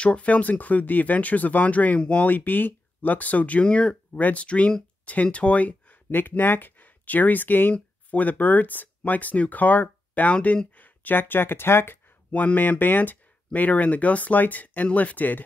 short films include The Adventures of Andre and Wally B, Luxo Jr., Red's Dream, Tin Toy, Knick Knack, Geri's Game, For the Birds, Mike's New Car, Boundin', Jack Jack Attack, One Man Band, Mater and the Ghostlight, and Lifted.